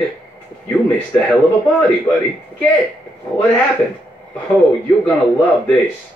you missed a hell of a party, buddy. Get. What happened? Oh, you're gonna love this.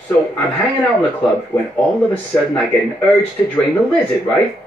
So I'm hanging out in the club when all of a sudden I get an urge to drain the lizard, right?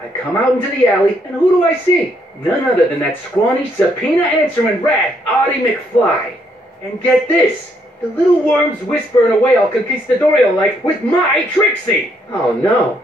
I come out into the alley, and who do I see? None other than that scrawny, subpoena answering rat, Artie McFly. And get this! The little worm's whispering away all conquistadorial like with my Trixie! Oh no.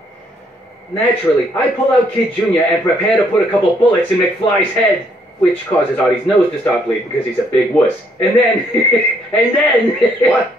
Naturally, I pull out Kid Jr. and prepare to put a couple bullets in McFly's head, which causes Artie's nose to start bleeding because he's a big wuss. And then, and then, What?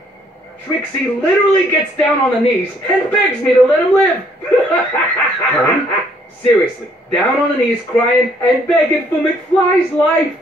Trixie literally gets down on the knees and begs me to let him live. Seriously, down on the knees, crying and begging for McFly's life.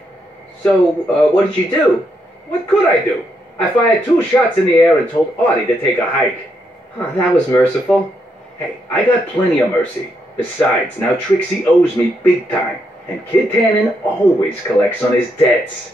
So, uh, what did you do? What could I do? I fired two shots in the air and told Artie to take a hike. Huh, that was merciful. Hey, I got plenty of mercy. Besides, now Trixie owes me big time, and Kid Tannen always collects on his debts.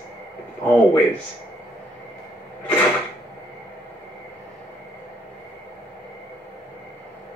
Always.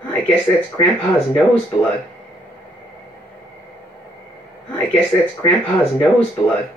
I guess that's Grandpa's nose blood. I guess that's Grandpa's nose blood.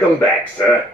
Welcome back, sir.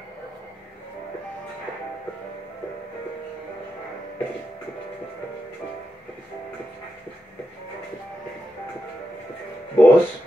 Boss,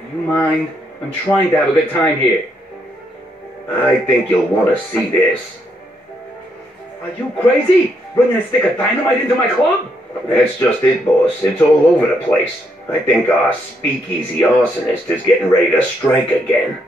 Do you mind? I'm trying to have a good time here. I think you'll want to see this. Are you crazy? Bringing a stick of dynamite into my club? That's just it, boss. It's all over the place. I think our speakeasy arsonist is getting ready to strike again.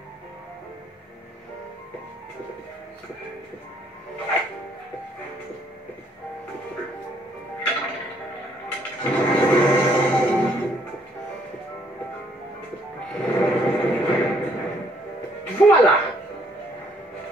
Voila!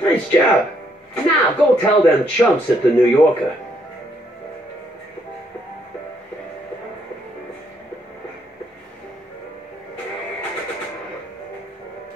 Nice job. Now go tell them chumps at the New Yorker.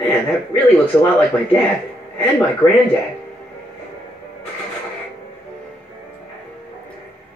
Man, that really looks a lot like my dad and my granddad.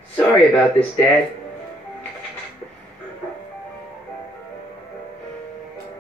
Sorry about this, Dad.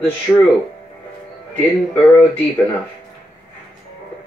The shrew didn't burrow deep enough.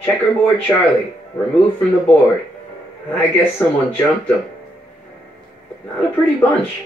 Checkerboard Charlie, removed from the board. I guess someone jumped him. Not a pretty bunch.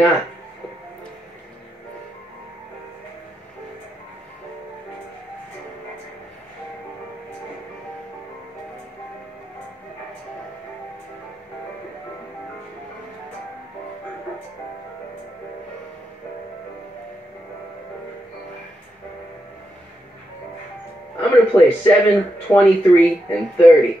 Gonna play 7, 23, and 30.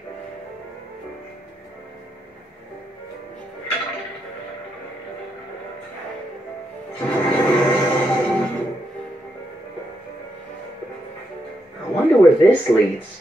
I wonder where this leads.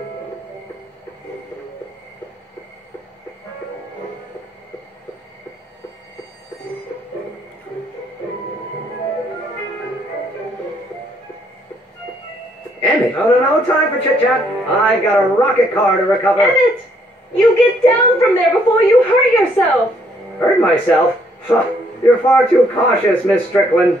No time for chit chat. I got a rocket car to recover. Emmett! You get down from there before you hurt yourself! Hurt myself? Huh, You're far too cautious, Miss Strickland.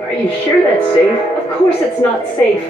are you sure that's safe? Of course it's not safe.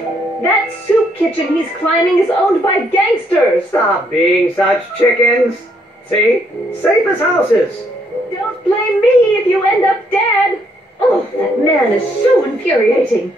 That soup kitchen he's climbing is owned by gangsters! Stop being such chickens. See? Safe as houses. Don't blame me if you end up dead! Oh, that man is so infuriating!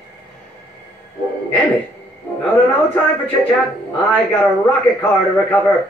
Emmett, No, no, no time for chit chat. I've got a rocket car to recover.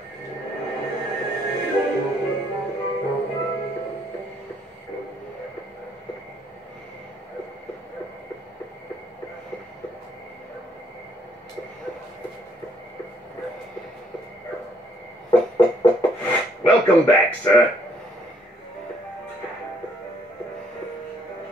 Welcome back, sir.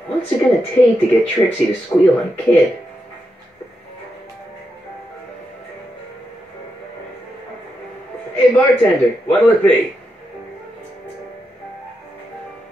what's it gonna take to get Trixie to squeal on Kid? Hey, bartender, What'll it be?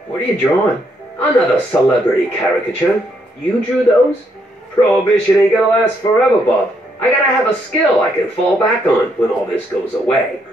what are you drawing? Another celebrity caricature. You drew those? Prohibition ain't gonna last forever, Bob. I gotta have a skill I can fall back on when all this goes away.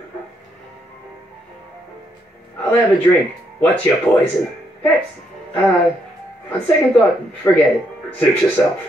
I'll have a drink. What's your poison? Peps, uh, on second thought, forget it. Suit yourself.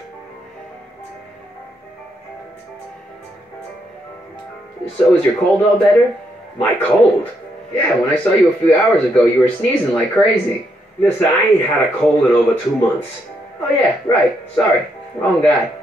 So is your cold all better? My cold? Yeah, when I saw you a few hours ago, you were sneezing like crazy. Mister, I ain't had a cold in over two months. Oh yeah, right. Sorry, wrong guy.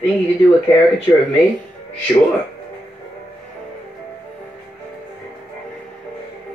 Think you could do a caricature of me? Sure.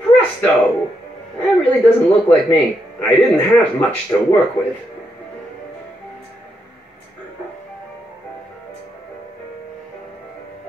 Presto! That really doesn't look like me. I didn't have much to work with.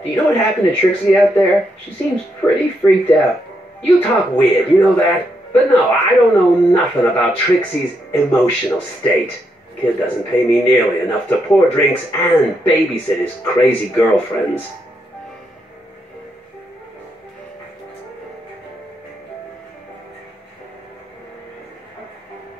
Do you know what happened to Trixie out there? She seems pretty freaked out. You talk weird, you know that? But no, I don't know nothing about Trixie's emotional state. Kid doesn't pay me nearly enough to pour drinks and babysit his crazy girlfriends.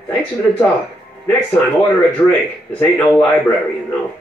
Thanks for the talk. Next time, order a drink. This ain't no library, you know.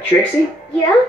Uh, Trixie? Yeah?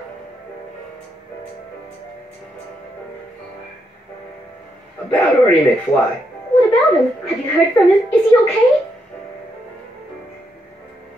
About Artie McFly. What about him? Have you heard from him? Is he okay?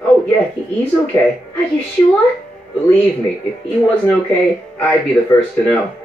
Oh yeah, he, he's okay. Are you sure? Believe me, if he wasn't okay, I'd be the first to know.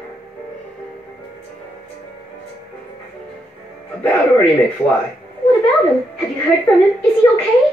About Artie McFly. What about him? Have you heard from him? Is he okay?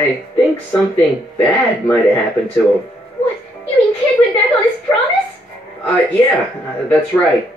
I think something bad might have happened to him. What? You mean Kid went back on his promise? Uh, yeah, uh, that's right.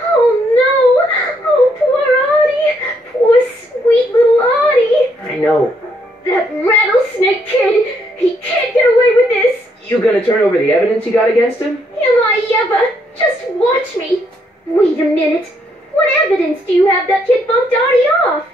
Oh no! Oh, poor Artie! Poor sweet little Artie! I know. That rattlesnake kid! He can't get away with this! You gonna turn over the evidence you got against him? Am I ever? Just watch me! Wait a minute. What evidence do you have that kid bumped Artie off?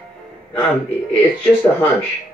Um, it's just a hunch.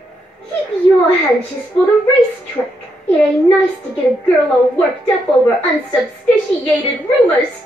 Keep your hunches for the racetrack. It ain't nice to get a girl all worked up over unsubstantiated rumors.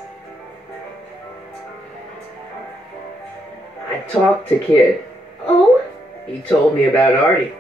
I talked to Kid. Oh? He told me about Artie.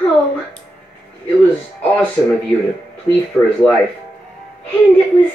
Oh. It was awesome of you to plead for his life. And it was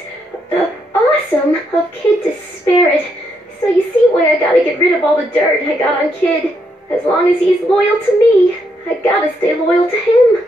uh, awesome of Kid to spare it. So you see why I gotta get rid of all the dirt I got on Kid. As long as he's loyal to me, I gotta stay loyal to him.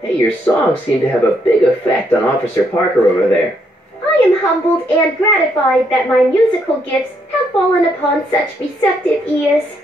Hey, your songs seem to have a big effect on Officer Parker over there. I am humbled and gratified that my musical gifts have fallen upon such receptive ears.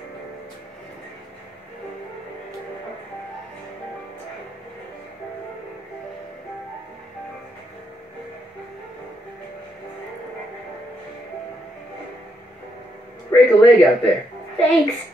Break a leg out there. Thanks.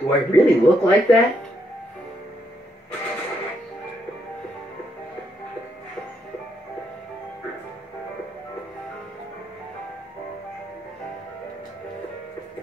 Do I really look like that?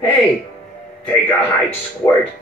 Hey, Take a hike, Squirt.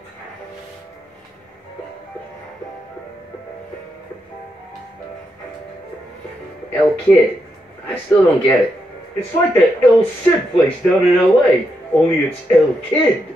El Kid. I still don't get it. It's like that El Cid place down in L.A., only it's El Kid.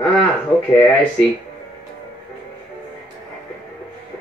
Ah, okay, I see.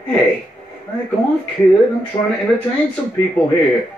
Hey, Back off, kid. I'm trying to entertain some people here.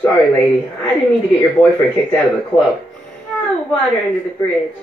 sorry, lady. I didn't mean to get your boyfriend kicked out of the club. Oh, water under the bridge.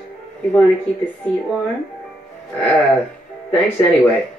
You want to keep his seat warm? Uh, thanks anyway.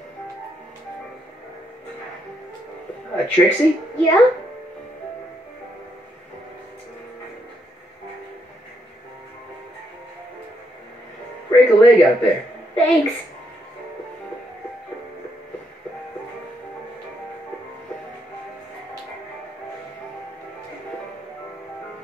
Uh, Trixie? Yeah? Break a leg out there. Thanks.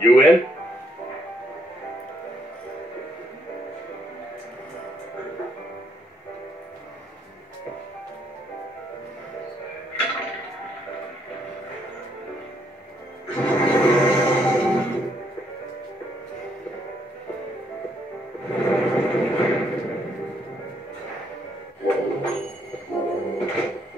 You in?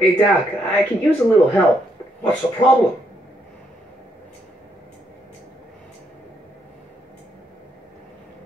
Hey, Doc, I could use a little help. What's the problem?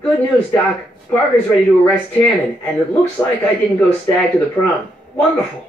Good news, Doc. Parker's ready to arrest Tannen, and it looks like I didn't go stag to the prom. Wonderful.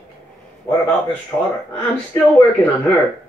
What about Miss Trotter? I'm still working on her.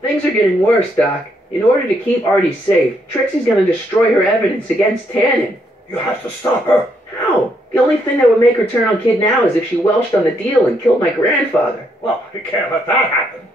Things are getting worse, Doc. In order to keep Artie safe, Trixie's gonna destroy her evidence against Tannen. You have to stop her. How? The only thing that would make her turn on Kid now is if she welched on the deal and killed my grandfather. Well, you can't let that happen.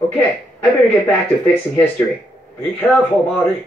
Okay, I better get back to fixing history. Be careful, Marty.